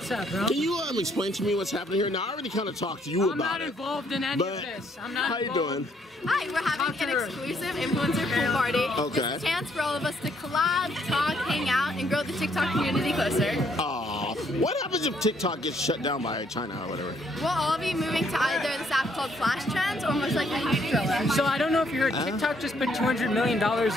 What's up, bro? Can you um, explain to me what's happening here? Now, I already kind of talked to you about it. I'm not involved in any of this. I'm not how you doing? Hi, we're having an exclusive influencer pool party. Okay. It's a chance for all of us to collab, talk, hang out, and grow the TikTok community closer. Aw, what happens if TikTok gets shut down by China or whatever? We'll all be moving to either this app called Flash Trends or most likely Triller. So I don't know if you heard, TikTok just put 200 million dollars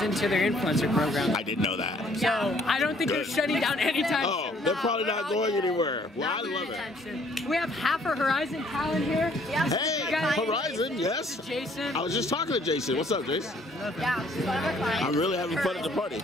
into their influencer program. I didn't know that. So I don't think they're shutting down anytime Oh, soon. they're probably not going anywhere. Well, I love it. We have half our Horizon Cal in here. Yeah. Hey, Horizon, yes. Jason. I was just talking to Jason. What's up, Jason? Yeah, one of our clients. I'm really having fun at the party.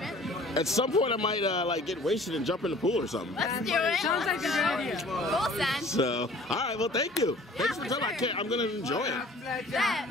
Management. At some point, I might uh, like get wasted and jump in the pool or something. Let's do it. Sounds like a good idea. Full send. So, all right. Well, thank you. Thanks for for telling me. I can't, I'm gonna enjoy it. Bet.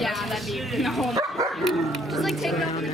yeah, that'd be the no. Just like take it off.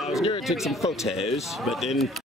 I was gonna take some photos, but then